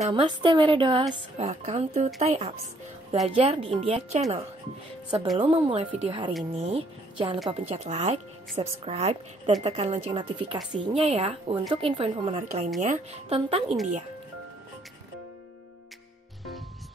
Namaste Meredos, welcome to Thai Apps, belajar di India Channel. Sebelum memulai video hari ini, jangan lupa pencet like, subscribe, dan tekan lonceng notifikasinya ya untuk info-info menarik lainnya tentang India.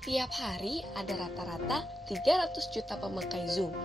Setiap hari ada rata-rata 300 juta pemakai Zoom.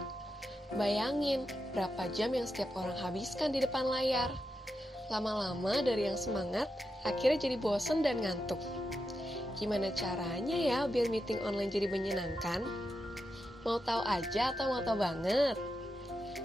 Bayangin berapa jam yang setiap orang habiskan di depan layar. Lama-lama dari yang semangat, akhirnya jadi bosen dan ngantuk. Gimana caranya ya biar meeting online jadi menyenangkan? Mau tahu aja atau mau tahu banget?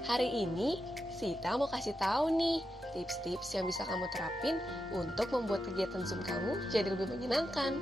Hari ini Sita mau kasih tahu nih tips-tips yang bisa kamu terapin untuk membuat kegiatan Zoom kamu jadi lebih menyenangkan.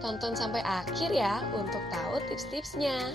Tonton sampai akhir ya untuk tahu tips-tipsnya.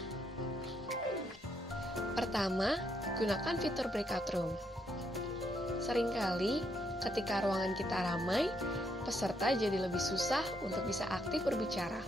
Pertama, gunakan fitur breakout room. Seringkali ketika ruangan kita ramai, peserta jadi lebih susah untuk bisa aktif berbicara.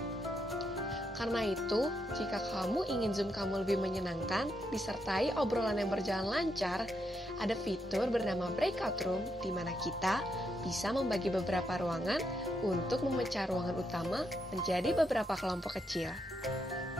Karena itu, jika kamu ingin Zoom kamu lebih menyenangkan, disertai obrolan yang berjalan lancar, ada fitur bernama Breakout Room di mana kita bisa membagi beberapa ruangan untuk memecah ruangan utama menjadi beberapa kelompok kecil.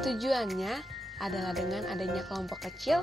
Tujuannya adalah dengan adanya kelompok kecil,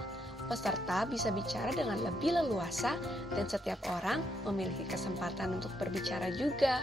peserta bisa bicara dengan lebih leluasa dan setiap orang memiliki kesempatan untuk berbicara juga.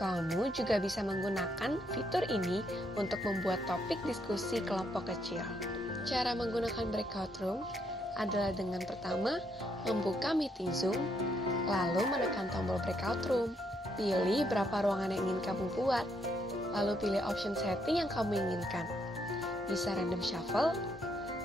Kamu juga bisa menggunakan fitur ini untuk membuat topik diskusi kelompok kecil. Cara menggunakan breakout room adalah dengan pertama membuka meeting Zoom, lalu menekan tombol breakout room. Pilih berapa ruangan yang ingin kamu buat, lalu pilih option setting yang kamu inginkan. Bisa random shuffle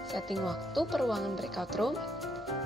setting waktu peruangan breakout room,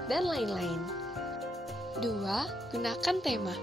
dan lain-lain. Dua, gunakan tema.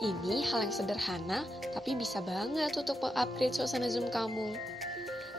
Ini hal yang sederhana, tapi bisa banget untuk mengupgrade suasana Zoom kamu.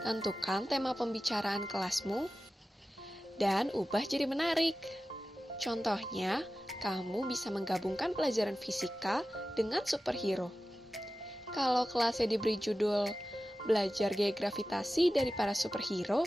Tentukan tema pembicaraan kelasmu, dan ubah jadi menarik. Contohnya, kamu bisa menggabungkan pelajaran fisika dengan superhero. Kalau kelasnya diberi judul Belajar Gaya Gravitasi dari para superhero,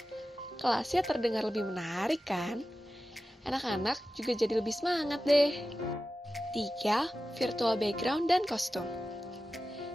kelasnya terdengar lebih menarik kan? Anak-anak juga jadi lebih semangat deh. 3. Virtual background dan kostum.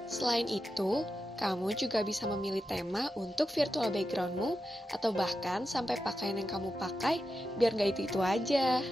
Selain itu, kamu juga bisa memilih tema untuk virtual backgroundmu atau bahkan sampai pakaian yang kamu pakai biar nggak itu-itu aja.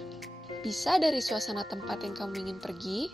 Bisa dari suasana tempat yang kamu ingin pergi,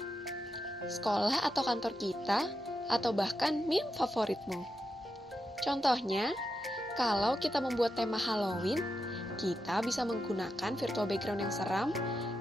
sekolah atau kantor kita, atau bahkan meme favoritmu. Contohnya, kalau kita membuat tema Halloween, kita bisa menggunakan virtual background yang seram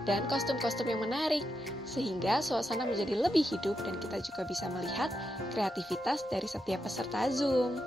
dan kostum-kostum yang menarik, sehingga suasana menjadi lebih hidup dan kita juga bisa melihat kreativitas dari setiap peserta Zoom.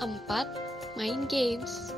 4. Main games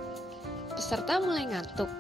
Peserta mulai ngantuk.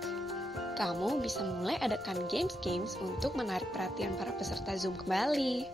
Kamu bisa mulai adakan games-games untuk menarik perhatian para peserta Zoom kembali.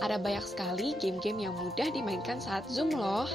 Ada banyak sekali game-game yang mudah dimainkan saat Zoom loh.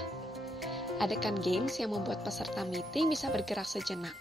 Adakan games yang membuat peserta meeting bisa bergerak sejenak.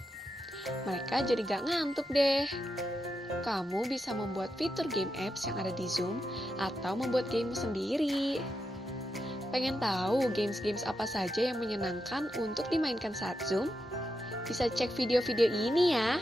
Mereka jadi gak ngantuk deh. Kamu bisa membuat fitur game apps yang ada di Zoom atau membuat game sendiri. Pengen tahu games-games apa saja yang menyenangkan untuk dimainkan saat Zoom? Bisa cek video-video ini ya.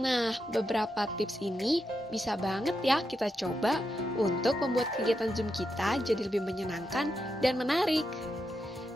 Nah, beberapa tips ini bisa banget ya kita coba untuk membuat kegiatan Zoom kita jadi lebih menyenangkan dan menarik.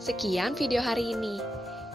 Sekian video hari ini.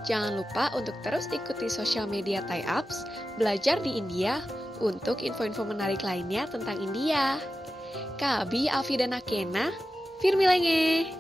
Jangan lupa untuk terus ikuti sosial media Thai Apps, belajar di India untuk info-info menarik lainnya tentang India. Kabi Alfi dan Akena, Firmilenge.